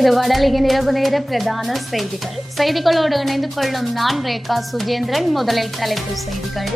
இது வடலியின் இரவு நேர பிரதான செய்திகள். செய்திகளோடு இணைந்து கொள்ளும் நான் ரேகா சுஜேந்திரன் முதலில் தலைப்பு செய்திகள்.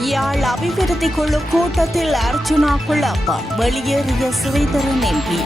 யாழ் அபிவிருத்தி குழு கூட்டத்தில் அர்ச்சுனா குழப்பம். வெளியேறிய சிறைதரன் எம்பி.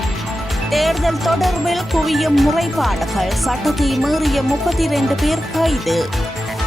தேர்தல் தொடர்பில் குவியும் முறைப்பாடுகள். சட்டத்தை மீறிய முப்பத்தி ரெண்டு பேர் கைது.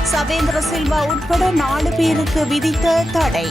சவேந்திர சில்வா உட்பட நாலு பேருக்கு விதித்த தடை.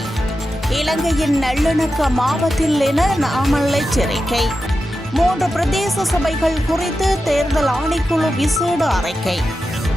இலங்கையின் நல்லிணக்க மாவத்தில் என நாமல் எச்சரிக்கை. மூன்று பிரதேச சபைகள் குறித்து தேர்தல் ஆணைக்குழு விசேட அறிக்கை.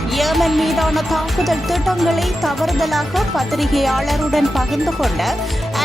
ஏமன் மீதான தாக்குதல் திட்டங்களை தவறுதலாக பத்திரிகையாளருடன் பகிர்ந்து கொண்ட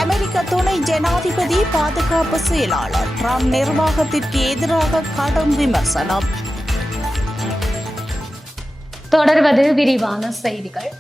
அமெரிக்க துணை ஜனாதிபதி பாதுகாப்பு செயலாளர் ட்ரம்ப் நிர்வாகத்திற்கு எதிராக கடும் விமர்சனம். தொடர்வது விரிவான செய்திகள்.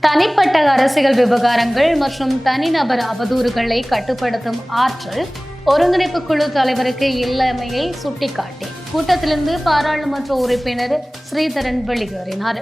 தனிப்பட்ட அரசியல் விவகாரங்கள் மற்றும் தனிநபர் அவதூறுகளை கட்டுப்படுத்தும் ஆற்றல் ஒருங்கிணைப்பு குழு தலைவருக்கு இல்லாமையை சுட்டிக்காட்டி கூட்டத்திலிருந்து பாராளுமன்ற உறுப்பினர் ஸ்ரீதரன் வெளியேறினார்.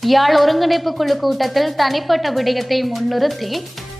யாழ் ஒருங்கிணைப்பு குழு கூட்டத்தில் தனிப்பட்ட விடயத்தை முன்னிறுத்தி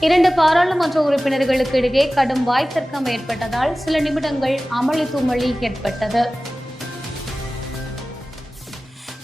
இரண்டு பாராளுமன்ற உறுப்பினர்களுக்கு இடையே கடும் வாய்த்தர்க்கம் ஏற்பட்டதால் சில நிமிடங்கள் அமளி துமளி ஏற்பட்டது.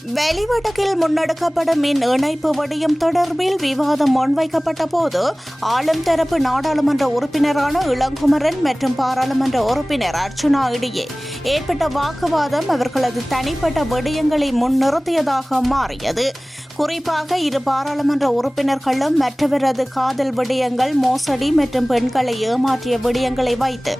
வெளிவடக்கில் முன்னெடுக்கப்படும் மின் இணைப்பு விடயம் தொடர்பில் விவாதம் முன்வைக்கப்பட்ட போது ஆளும் தரப்பு நாடாளுமன்ற உறுப்பினரான இளங்குமரன் மற்றும் பாராளுமன்ற உறுப்பினர் அர்ச்சுனா இடையே ஏற்பட்ட வாக்குவாதம் அவர்களது தனிப்பட்ட விடயங்களை முன்னிறுத்தியதாக மாறியது. குறிப்பாக இரு பாராளுமன்ற உறுப்பினர்களும் மற்றவரது காதல் விடயங்கள் மோசடி மற்றும் பெண்களை ஏமாற்றிய விடயங்களை வைத்து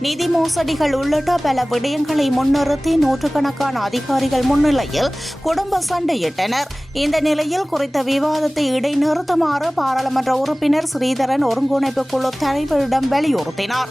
நிதி மோசடிகள் உள்ளிட்ட பல விடயங்களை முன்னிறுத்தி நூற்றுக்கணக்கான அதிகாரிகள் முன்னிலையில் குடும்ப சண்டையிட்டனர். இந்த நிலையில் குறித்த விவாதத்தை இடைநிறுத்துமாறு பாராளுமன்ற உறுப்பினர் ஸ்ரீதரன் ஒருங்கிணைப்பு குழு தலைவரிடம் வலியுறுத்தினார்.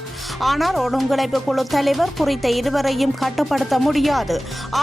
ஆனால் ஒருங்கிணைப்பு குழு தலைவர் குறித்த இருவரையும் கட்டுப்படுத்த முடியாது.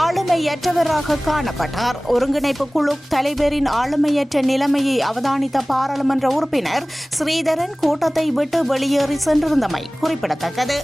ஆளுமையற்றவராக காணப்பட்டார். ஒருங்கிணைப்பு குழு தலைவரின் ஆளுமையற்ற நிலைமையை அவதானித்த பாராளுமன்ற உறுப்பினர் ஸ்ரீதரன் கூட்டத்தை விட்டு வெளியேறி சென்றிருந்தமை குறிப்பிடத்தக்கது.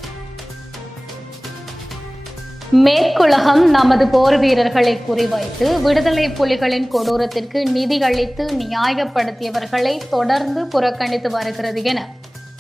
மேற்குலகம் நமது போர் வீரர்களை குறிவைத்து விடுதலை புலிகளின் கொடூரத்திற்கு நிதி அளித்து நியாயப்படுத்தியவர்களை தொடர்ந்து புறக்கணித்து வருகிறது என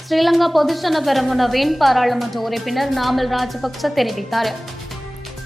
ஸ்ரீலங்கா பொதுஜன பெரமுனவின் பாராளுமன்ற உறுப்பினர் நாமல் ராஜபக்ச தெரிவித்தார்.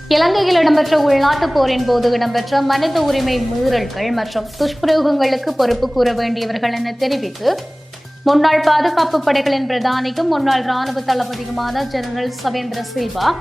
இலங்கையில் இடம்பெற்ற உள்நாட்டுப் போரின் போது இடம்பெற்ற மனித உரிமை மீறல்கள் மற்றும் துஷ்பிரயோகங்களுக்கு பொறுப்பு கூற வேண்டியவர்கள் என தெரிவித்து முன்னாள் பாதுகாப்பு படைகளின் பிரதானிக்கும் முன்னாள் ராணுவ தளபதியுமான ஜெனரல் சவேந்திர சில்வா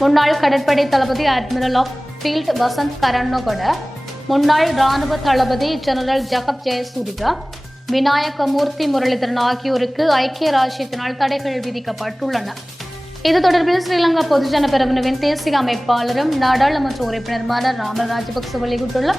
முன்னாள் கடற்படை தளபதி admiral of field Wasantha Karannagoda முன்னாள் ராணுவ தளபதி ஜெனரல் ஜகப் ஜெயசூரியா விநாயகமூர்த்தி முரளிதரன் ஆகியோருக்கு ஐக்கிய ராஜ்யத்தினால் தடைகள் விதிக்கப்பட்டுள்ளன. இது தொடர்பில் ஸ்ரீலங்கா பொதுஜன பெரமுனவின் தேசிய அமைப்பாளரும் நாடாளுமன்ற உறுப்பினருமான ராம ராஜபக்ச வெளியிட்டுள்ள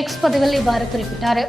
எக்ஸ் பதிவில் இவ்வாறு குறிப்பிட்டார்.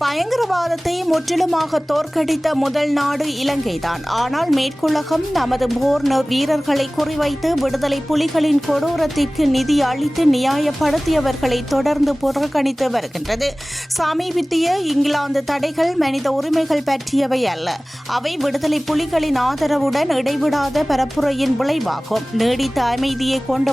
பயங்கரவாதத்தை முற்றிலுமாக தோற்கடித்த முதல் நாடு இலங்கைதான். ஆனால் மேற்குலகம் நமது போர் வீரர்களை குறிவைத்து விடுதலை புலிகளின் கொடூரத்திற்கு நிதி அளித்து நியாயப்படுத்தியவர்களை தொடர்ந்து புறக்கணித்து வருகின்றது. சமீபத்திய இங்கிலாந்து தடைகள் மனித உரிமைகள் பற்றியவை அல்ல. அவை விடுதலை புலிகளின் ஆதரவுடன் இடைவிடாத பரப்புரையின் விளைவாகும். நீடித்த அமைதியை கொண்டு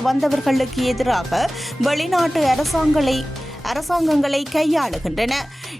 வந்தவர்களுக்கு எதிராக வெளிநாட்டு அரசாங்களை அரசாங்கங்களை கையாளுகின்றன.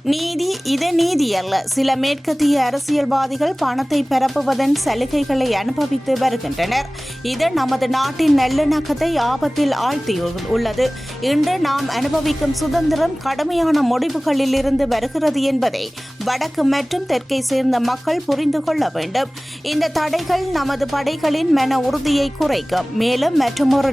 நீதி இது நீதி அல்ல சில மேற்கத்திய அரசியல்வாதிகள் பணத்தை பரப்புவதன் சலுகைகளை அனுபவித்து வருகின்றனர். இது நமது நாட்டின் நல்லிணக்கத்தை ஆபத்தில் ஆழ்த்தி உள்ளது. இன்று நாம் அனுபவிக்கும் சுதந்திரம் கடுமையான முடிவுகளில் இருந்து வருகிறது என்பதை வடக்கு மற்றும் தெற்கை சேர்ந்த மக்கள் புரிந்து கொள்ள வேண்டும். இந்த தடைகள் நமது படைகளின் மன உறுதியை குறைக்கும். மேலும் மற்றொரு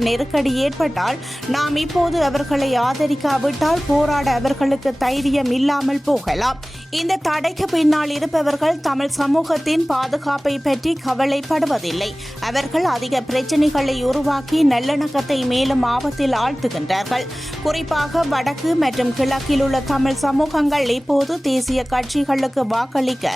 நெருக்கடி ஏற்பட்டால் நாம் இப்போது அவர்களை ஆதரிக்காவிட்டால் போராட அவர்களுக்கு தைரியம் இல்லாமல் போகலாம். இந்த தடைக்கு பின்னால் இருப்பவர்கள் தமிழ் சமூகத்தின் பாதுகாப்பை பற்றி கவலைப்படுவதில்லை. அவர்கள் அதிக பிரச்சனைகளை உருவாக்கி நல்லிணக்கத்தை மேலும் ஆபத்தில் ஆழ்த்துகின்றார்கள். குறிப்பாக வடக்கு மற்றும் கிழக்கில் உள்ள தமிழ் சமூகங்கள் இப்போது தேசிய கட்சிகளுக்கு வாக்களிக்க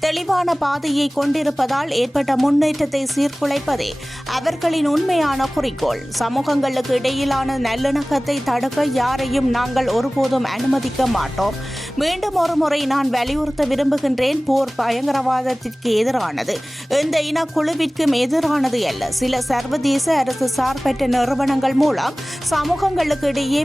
தெளிவான பாதையை கொண்டிருப்பதால் ஏற்பட்ட முன்னேற்றத்தை சீர்குலைப்பதே அவர்களின் உண்மையான குறிக்கோள். சமூகங்களுக்கு இடையிலான நல்லிணக்கத்தை தடுக்க யாரையும் நாங்கள் ஒருபோதும் அனுமதிக்க மாட்டோம். மீண்டும் ஒரு முறை நான் நான் வலியுறுத்த விரும்புகின்றேன். போர் பயங்கரவாதத்திற்கு எதிரானது. இந்த இனக்குழுவிற்கும் எதிரானது அல்ல. சில சர்வதேச அரசு சார்பற்ற நிறுவனங்கள் மூலம் சமூகங்களுக்கு இடையே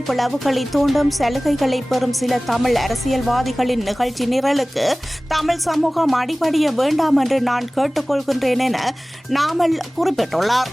பிளவுகளை தூண்டும் சலுகைகளை பெறும் சில தமிழ் அரசியல்வாதிகளின் நிகழ்ச்சி நிரலுக்கு தமிழ் சமூகம் அடிபடிய வேண்டாம் என்று நான் கேட்டுக்கொள்கின்றேன் என நாமல் குறிப்பிட்டுள்ளார்.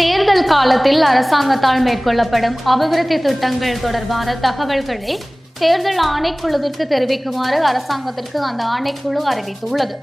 தேர்தல் காலத்தில் அரசாங்கத்தால் மேற்கொள்ளப்படும் அபிவிருத்தி திட்டங்கள் தொடர்பான தகவல்களை தேர்தல் ஆணைக்குழுவிற்கு தெரிவிக்குமாறு அரசாங்கத்திற்கு அந்த ஆணைக்குழு அறிவித்துள்ளது.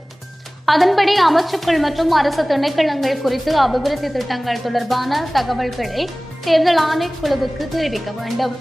அதன்படி அமைச்சுக்கள் மற்றும் அரசு திணைக்களங்கள் குறித்து அபிவிருத்தி திட்டங்கள் தொடர்பான தகவல்களை தேர்தல் ஆணைக்குழுவுக்கு தெரிவிக்க வேண்டும்.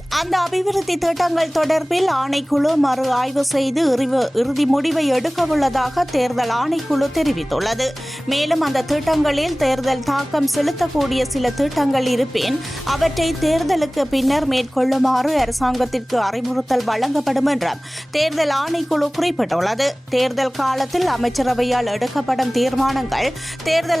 அந்த அபிவிருத்தி திட்டங்கள் தொடர்பில் ஆணைக்குழு மறு ஆய்வு செய்து இறுதி- இறுதி முடிவை எடுக்கவுள்ளதாக தேர்தல் ஆணைக்குழு தெரிவித்துள்ளது. மேலும் அந்த திட்டங்களில் தேர்தல் தாக்கம் செலுத்தக்கூடிய சில திட்டங்கள் இருப்பின் அவற்றை தேர்தலுக்கு பின்னர் மேற்கொள்ளுமாறு அரசாங்கத்திற்கு அறிவுறுத்தல் வழங்கப்படும் என்றும் தேர்தல் ஆணைக்குழு குறிப்பிட்டுள்ளது. தேர்தல் காலத்தில் அமைச்சரவையால் எடுக்கப்படும் தீர்மானங்கள் தேர்தல்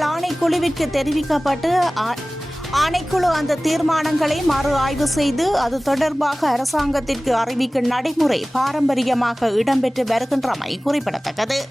ஆணைக்குழுவிற்கு தெரிவிக்கப்பட்டு ஆ- ஆணைக்குழு அந்த தீர்மானங்களை மறு ஆய்வு செய்து அது தொடர்பாக அரசாங்கத்திற்கு அறிவிக்கும் நடைமுறை பாரம்பரியமாக இடம்பெற்று வருகின்றமை குறிப்பிடத்தக்கது.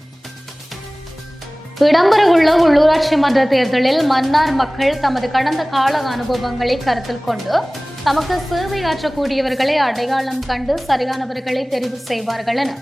இடம்பெறவுள்ள உள்ளூராட்சி மன்ற தேர்தலில் மன்னார் மக்கள் தமது கடந்த கால அனுபவங்களை கருத்தில் கொண்டு தமக்கு சேவையாற்றக்கூடியவர்களை அடையாளம் கண்டு சரியானவர்களை தெரிவு செய்வார்கள் என.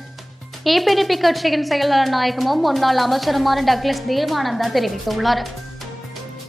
ஏபிடிபி கட்சியின் செயலாளர் நாயகமும் முன்னாள் அமைச்சருமான டக்ளஸ் தேவானந்தா தெரிவித்துள்ளார்.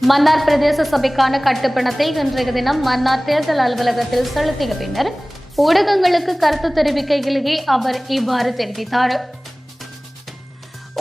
மன்னார் பிரதேச சபைக்கான கட்டுப்பணத்தை இன்றைய தினம் மன்னார் தேர்தல் அலுவலகத்தில் செலுத்திய பின்னர் ஊடகங்களுக்கு கருத்து தெரிவிக்கையிலேயே அவர் இவ்வாறு தெரிவித்தார்.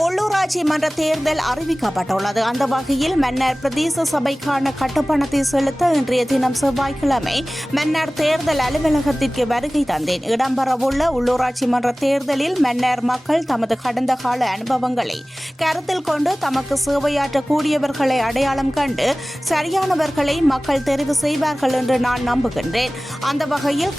உள்ளூராட்சி மன்ற தேர்தல் அறிவிக்கப்பட்டுள்ளது. அந்த வகையில் மன்னர் பிரதேச சபைக்கான கட்டுப்பணத்தை செலுத்த இன்றைய தினம் செவ்வாய்க்கிழமை மன்னர் தேர்தல் அலுவலகத்திற்கு வருகை தந்தேன். இடம்பெறவுள்ள உள்ளூராட்சி மன்ற தேர்தலில் மன்னர் மக்கள் தமது கடந்த கால அனுபவங்களை கருத்தில் கொண்டு தமக்கு சேவையாற்றக்கூடியவர்களை அடையாளம் கண்டு சரியானவர்களை மக்கள் தெரிவு செய்வார்கள் என்று நான் நம்புகின்றேன். அந்த வகையில்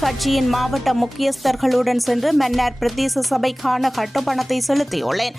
கட்சியின் மாவட்ட முக்கியஸ்தர்களுடன் சென்று மன்னர் பிரதேச சபைக்கான கட்டுப்பணத்தை செலுத்தியுள்ளேன்.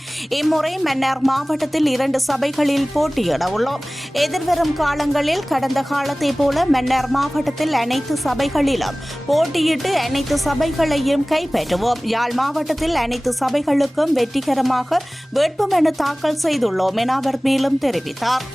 இம்முறை மன்னார் மாவட்டத்தில் இரண்டு சபைகளில் போட்டியிட உள்ளோம். எதிர்வரும் காலங்களில் கடந்த காலத்தை போல மன்னார் மாவட்டத்தில் அனைத்து சபைகளிலும் போட்டியிட்டு அனைத்து சபைகளையும் கைப்பற்றுவோம். யாழ் மாவட்டத்தில் அனைத்து சபைகளுக்கும் வெற்றிகரமாக வேட்புமனு தாக்கல் செய்துள்ளோம் என அவர் மேலும் தெரிவித்தார்.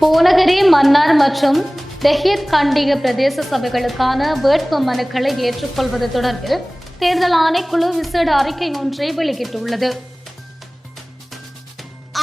பூநகரி மன்னார் மற்றும் தெஹியத் கண்டிக பிரதேச சபைகளுக்கான வேட்பு மனுக்களை ஏற்றுக்கொள்வது தொடர்பில் தேர்தல் ஆணைக்குழு விசேட அறிக்கை ஒன்றை வெளியிட்டுள்ளது.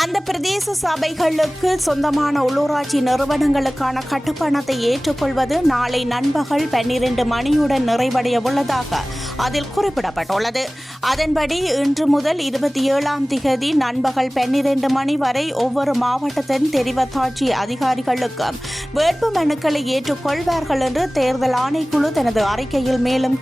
அந்த பிரதேச சபைகளுக்கு சொந்தமான உள்ளூராட்சி நிறுவனங்களுக்கான கட்டுப்பணத்தை ஏற்றுக்கொள்வது நாளை நண்பகல் பன்னிரண்டு மணியுடன் நிறைவடைய உள்ளதாக அதில் குறிப்பிடப்பட்டுள்ளது. அதன்படி இன்று முதல் இருபத்தி ஏழாம் திகதி நண்பகல் பன்னிரண்டு மணி வரை ஒவ்வொரு மாவட்டத்தின் தெரிவத்தாட்சி அதிகாரிகளுக்கும் வேட்பு மனுக்களை ஏற்றுக்கொள்வார்கள் என்று தேர்தல் ஆணைக்குழு தனது அறிக்கையில் மேலும்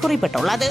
குறிப்பிட்டுள்ளது.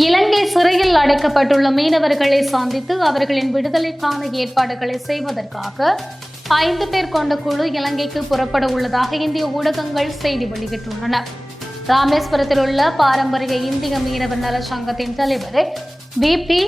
இலங்கை சிறையில் அடைக்கப்பட்டுள்ள மீனவர்களை சந்தித்து அவர்களின் விடுதலைக்கான ஏற்பாடுகளை செய்வதற்காக ஐந்து பேர் கொண்ட குழு இலங்கைக்கு புறப்பட உள்ளதாக இந்திய ஊடகங்கள் செய்தி வெளியிட்டுள்ளன. ராமேஸ்வரத்தில் உள்ள பாரம்பரிய இந்திய மீனவர் நல சங்கத்தின் தலைவர் பிபி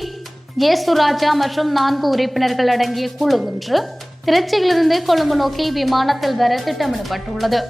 ஏசுராஜா மற்றும் நான்கு உறுப்பினர்கள் அடங்கிய குழு ஒன்று திருச்சியிலிருந்து கொழும்பு நோக்கி விமானத்தில் வர திட்டமிடப்பட்டுள்ளது.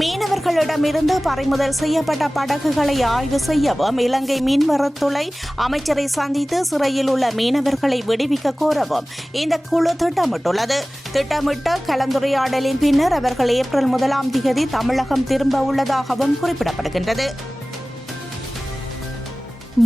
மீனவர்களிடமிருந்து பறிமுதல் செய்யப்பட்ட படகுகளை ஆய்வு செய்யவும் இலங்கை மீன்வரத்துறை அமைச்சரை சந்தித்து சிறையில் உள்ள மீனவர்களை விடுவிக்க கோரவும் இந்த குழு திட்டமிட்டுள்ளது. திட்டமிட்ட கலந்துரையாடலின் பின்னர் அவர்கள் ஏப்ரல் முதலாம் தேதி தமிழகம் திரும்ப உள்ளதாகவும் குறிப்பிடப்படுகின்றது.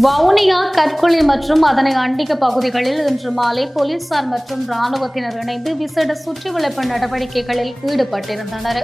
வவுனியா கற்குழி மற்றும் அதனை அண்டிக பகுதிகளில் இன்று மாலை போலீசார் மற்றும் இராணுவத்தினர் இணைந்து விசேட சுற்றிவளைப்பு நடவடிக்கைகளில் ஈடுபட்டிருந்தனர்.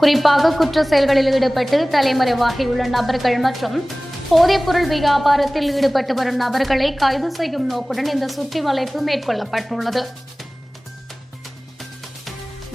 குறிப்பாக குற்ற செயல்களில் ஈடுபட்டு தலைமறைவாகியுள்ள நபர்கள் மற்றும் போதைப்பொருள் வியாபாரத்தில் ஈடுபட்டு வரும் நபர்களை கைது செய்யும் நோக்குடன் இந்த சுற்றிவளைப்பு மேற்கொள்ளப்பட்டுள்ளது.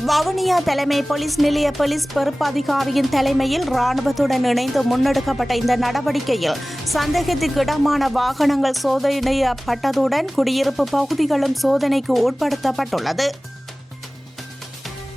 வவுனியா தலைமை போலீஸ் நிலைய போலீஸ் பொறுப்பதிகாரியின் தலைமையில் ராணுவத்துடன் இணைந்து முன்னெடுக்கப்பட்ட இந்த நடவடிக்கையில் சந்தேகத்துக்கிடமான வாகனங்கள் சோதனையப்பட்டதுடன் குடியிருப்பு பகுதிகளும் சோதனைக்கு உட்படுத்தப்பட்டுள்ளது.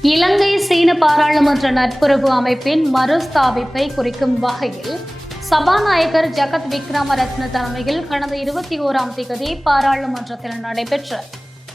இலங்கை சீன பாராளுமன்ற நட்புறவு அமைப்பின் மறுஸ்தாபிப்பை குறிக்கும் வகையில் சபாநாயகர் ஜகத் விக்ரமரத்ன தலைமையில் கடந்த இருபத்தி ஓராம் தேதி பாராளுமன்றத்தில் நடைபெற்ற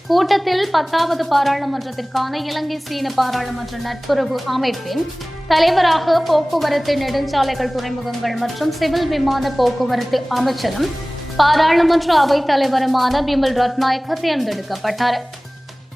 கூட்டத்தில் பத்தாவது பாராளுமன்றத்திற்கான இலங்கை சீன பாராளுமன்ற நட்புறவு அமைப்பின் தலைவராக போக்குவரத்து நெடுஞ்சாலைகள் துறைமுகங்கள் மற்றும் சிவில் விமான போக்குவரத்து அமைச்சரும் பாராளுமன்ற அவைத் தலைவருமான பிமல் ரத்நாயக்க தேர்ந்தெடுக்கப்பட்டார்.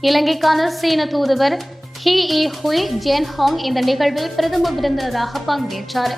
இலங்கைக்கான சீன தூதுவர் ஹி இ ஹுய் ஜென் ஹாங் இந்த நிகழ்வில் பிரதம விருந்தினராக பங்கேற்றார்.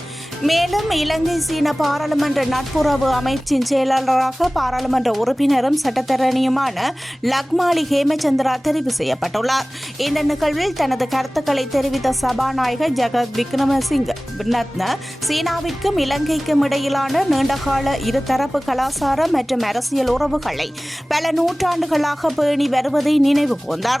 மேலும் இலங்கை சீன பாராளுமன்ற நட்புறவு அமைச்சின் செயலாளராக பாராளுமன்ற உறுப்பினரும் சட்டத்தரணியுமான லக்மாலி ஹேமச்சந்திரா தெரிவு செய்யப்பட்டுள்ளார். இந்த நிகழ்வில் தனது கருத்துக்களை தெரிவித்த சபாநாயகர் ஜெகத் விக்ரமசிங்க நத்ன சீனாவிற்கும் இலங்கைக்கும் இடையிலான நீண்டகால இருதரப்பு கலாச்சார மற்றும் அரசியல் உறவுகளை பல நூற்றாண்டுகளாக பேணி வருவதை நினைவு கூர்ந்தார்.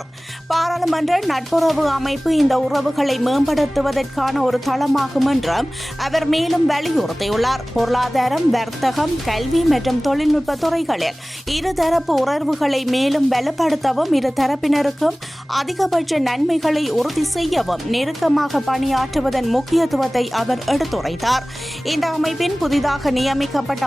பாராளுமன்ற நட்புறவு அமைப்பு இந்த உறவுகளை மேம்படுத்துவதற்கான ஒரு தளமாகும் என்றும் அவர் மேலும் வலியுறுத்தியுள்ளார். பொருளாதாரம் வர்த்தகம் கல்வி மற்றும் தொழில்நுட்ப துறைகளில் இருதரப்பு உறவுகளை மேலும் வலுப்படுத்தவும் இரு தரப்பினருக்கும் அதிகபட்ச நன்மைகளை உறுதி செய்யவும் நெருக்கமாக பணியாற்றுவதன் முக்கியத்துவத்தை அவர் எடுத்துரைத்தார். இந்த அமைப்பின் புதிதாக நியமிக்கப்பட்ட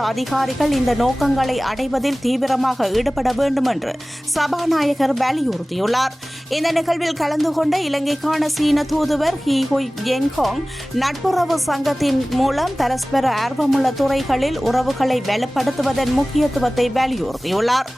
அதிகாரிகள் இந்த நோக்கங்களை அடைவதில் தீவிரமாக ஈடுபட வேண்டும் என்று சபாநாயகர் வலியுறுத்தியுள்ளார். இந்த நிகழ்வில் கலந்து கொண்ட இலங்கைக்கான சீன தூதுவர் ஹி ஹுய் நட்புறவு சங்கத்தின் மூலம் பரஸ்பர ஆர்வமுள்ள துறைகளில் உறவுகளை வலுப்படுத்துவதன் முக்கியத்துவத்தை வலியுறுத்தியுள்ளார்.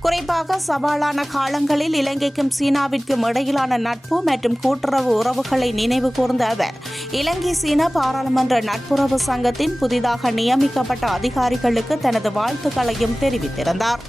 குறிப்பாக சவாலான காலங்களில் இலங்கைக்கும் சீனாவிற்கும் இடையிலான நட்பு மற்றும் கூட்டுறவு உறவுகளை நினைவு கூர்ந்த அவர் இலங்கை சீனா பாராளுமன்ற நட்புறவு சங்கத்தின் புதிதாக நியமிக்கப்பட்ட அதிகாரிகளுக்கு தனது வாழ்த்துக்களையும் தெரிவித்திருந்தார்.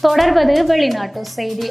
தொடர்வது வெளிநாட்டு செய்தி.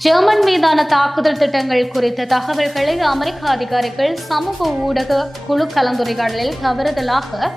ஜெர்மன் மீதான தாக்குதல் திட்டங்கள் குறித்த தகவல்களை அமெரிக்க அதிகாரிகள் சமூக ஊடக குழு கலந்துரையாடலில் தவறுதலாக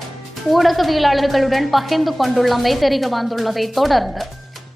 ஊடகவியலாளர்களுடன் பகிர்ந்து கொண்டுள்ளமை தெரிய வந்துள்ளதை தொடர்ந்து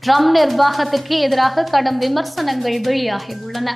ட்ரம்ப் நிர்வாகத்துக்கு எதிராக கடும் விமர்சனங்கள் வெளியாகியுள்ளன.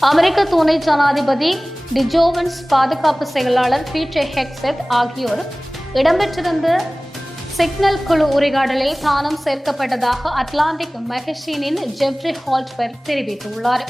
அமெரிக்க துணை ஜனாதிபதி டிஜோவன்ஸ் பாதுகாப்பு செயலாளர் பீட்டர் ஹெக்செட் ஆகியோர் இடம்பெற்றிருந்த சிக்னல் குழு உரையாடலில் தானும் சேர்க்கப்பட்டதாக அட்லாண்டிக் மெகசினின் ஜெப்ரி ஹால்ட்பெர்க் தெரிவித்துள்ளார்.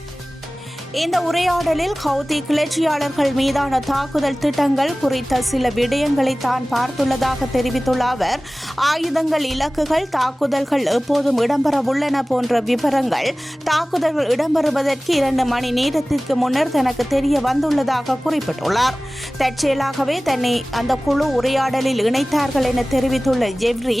இந்த உரையாடலில் ஹவுதி கிளர்ச்சியாளர்கள் மீதான தாக்குதல் திட்டங்கள் குறித்த சில விடயங்களை தான் பார்த்துள்ளதாக தெரிவித்துள்ள அவர் ஆயுதங்கள் இலக்குகள் தாக்குதல்கள் எப்போதும் இடம்பெறவுள்ளன போன்ற விவரங்கள் தாக்குதல்கள் இடம்பெறுவதற்கு இரண்டு மணி நேரத்திற்கு முன்னர் தனக்கு தெரிய வந்துள்ளதாக குறிப்பிட்டுள்ளார். தற்செயலாகவே தன்னை அந்த குழு உரையாடலில் இணைத்தார்கள் என தெரிவித்துள்ள ஜெவ்ரி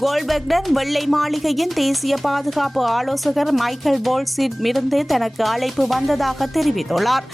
கோல்பெக்டன் வெள்ளை மாளிகையின் தேசிய பாதுகாப்பு ஆலோசகர் மைக்கேல் போல்ஸிடமிருந்து தனக்கு அழைப்பு வந்ததாக தெரிவித்துள்ளார்.